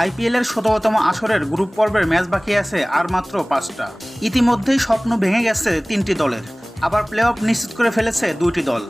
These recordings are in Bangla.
আইপিএল এর সতেরোতম আসরের গ্রুপ পর্বের ম্যাচ বাকি আছে আর মাত্র পাঁচটা। ইতিমধ্যেই স্বপ্ন ভেঙে গেছে তিনটি দলের। আবার প্লে অফ নিশ্চিত করে ফেলেছে দুইটি দল।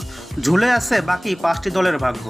ঝুলে আছে বাকি পাঁচটি দলের ভাগ্য।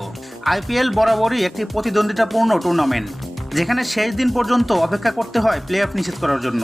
আইপিএল বরাবরই একটি প্রতিদ্বন্দ্বিতাপূর্ণ টুর্নামেন্ট, যেখানে শেষ দিন পর্যন্ত অপেক্ষা করতে হয় প্লে অফ নিশ্চিত করার জন্য।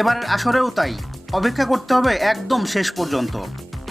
এবারের আসরেও তাই, অপেক্ষা করতে হবে একদম শেষ পর্যন্ত।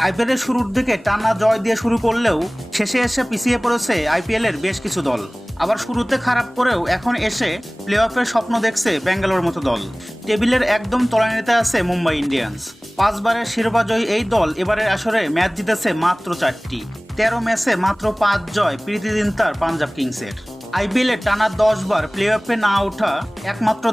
আইপিএলের শুরুর দিকে টানা জয় দিয়ে শুরু করলেও শেষে এসে পিছিয়ে পড়েছে আইপিএলের বেশ কিছু দল। আবার শুরুতে খারাপ করেও এখন এসে প্লে অফের স্বপ্ন দেখছে ব্যাঙ্গালোর মতো দল। টেবিলের একদম তলানিতে আছে মুম্বাই ইন্ডিয়ান্স। পাঁচবারের শিরোপাজয়ী এই দল এবারের আসরে ম্যাচ জিতেছে মাত্র চারটি। তেরো ম্যাচে মাত্র পাঁচ জয় প্রীতিদিন তার পাঞ্জাব কিংসের। আইপিএলে টানা দশ বার প্লে অফে না ওঠা একমাত্র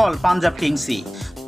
দল পাঞ্জাব কিংসই।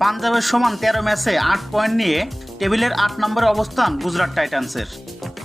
পাঞ্জাবের সমান তেরো ম্যাচে আট পয়েন্ট নিয়ে টেবিলের আট নম্বরে অবস্থান গুজরাট টাইটান্সের।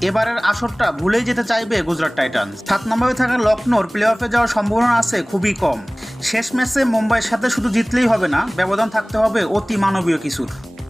এবারের আসরটা ভুলেই যেতে চাইবে গুজরাট টাইটান্স। সাত নম্বরে থাকা লখনৌর প্লে অফে যাওয়ার সম্ভাবনা আছে খুবই কম। শেষ ম্যাচে মুম্বাইয়ের সাথে শুধু জিতলেই হবে না, ব্যবধান থাকতে হবে অতি মানবীয় কিছুর।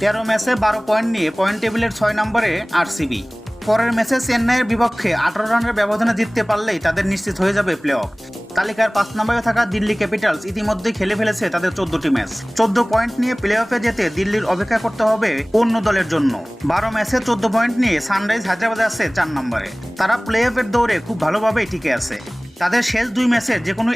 তেরো ম্যাচে বারো পয়েন্ট নিয়ে পয়েন্ট টেবিলের ছয় নম্বরে আরসিবি পরের ম্যাচে চেন্নাইয়ের বিপক্ষে আঠারো রানের ব্যবধানে জিততে পারলেই তাদের নিশ্চিত হয়ে যাবে প্লে অফ তালিকার পাঁচ নম্বরে থাকা দিল্লি ক্যাপিটালস ইতিমধ্যেই খেলে ফেলেছে তাদের চোদ্দটি ম্যাচ। চোদ্দ পয়েন্ট নিয়ে প্লে অফে যেতে দিল্লির অপেক্ষা করতে হবে অন্য দলের জন্য। বারো ম্যাচে চোদ্দ পয়েন্ট নিয়ে সানরাইজ হায়দ্রাবাদে আছে চার নম্বরে। তারা প্লে অফের দৌড়ে খুব ভালোভাবেই টিকে আছে। তাদের শেষ দুই ম্যাচে যে কোনো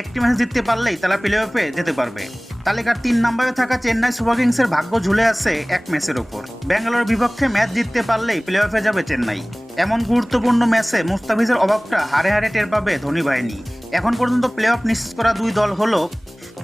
একটি ম্যাচ জিততে পারলেই তারা প্লে অফে যেতে পারবে। তালিকার তিন নম্বরে থাকা চেন্নাই সুপার কিংসের ভাগ্য ঝুলে আছে এক ম্যাচের ওপর। ব্যাঙ্গালোর বিপক্ষে ম্যাচ জিততে পারলেই প্লে অফে যাবে চেন্নাই। এমন গুরুত্বপূর্ণ ম্যাচে মুস্তাফিজের অভাবটা হারে হারে টের পাবে ধোনি বাহিনী। এখন পর্যন্ত প্লে অফ নিশ্চিত করা দুই দল হল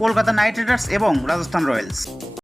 কলকাতা নাইট রাইডার্স এবং রাজস্থান রয়্যালস।